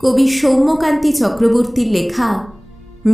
কবি সৌম্যকান্তি চক্রবর্তীর লেখা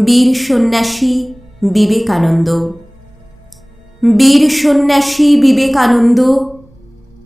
বীর সন্ন্যাসী বিবেকানন্দ। বীর সন্ন্যাসী বিবেকানন্দ,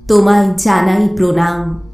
তোমায় জানাই প্রণাম।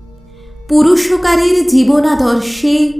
পুরুষকারের জীবনাদর্শে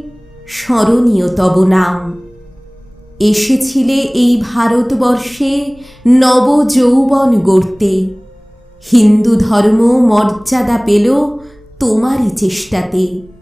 স্মরণীয় তব নাম। এসেছিলে এই ভারতবর্ষে নব যৌবন গড়তে। হিন্দু ধর্ম মর্যাদা পেল তোমারই চেষ্টাতে।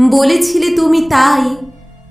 বলেছিলে তুমি তাই।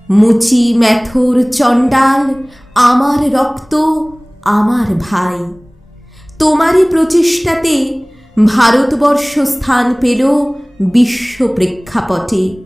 মুচি, ম্যাথর, চণ্ডাল, আমার রক্ত, আমার ভাই। তোমারই প্রচেষ্টাতে ভারতবর্ষ স্থান পেল বিশ্ব প্রেক্ষাপটে।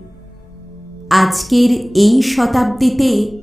আজকের এই শতাব্দীতে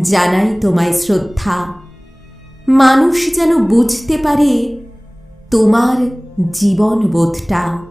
জানাই তোমায় শ্রদ্ধা। মানুষ যেন বুঝতে পারে তোমার জীবনবোধটা।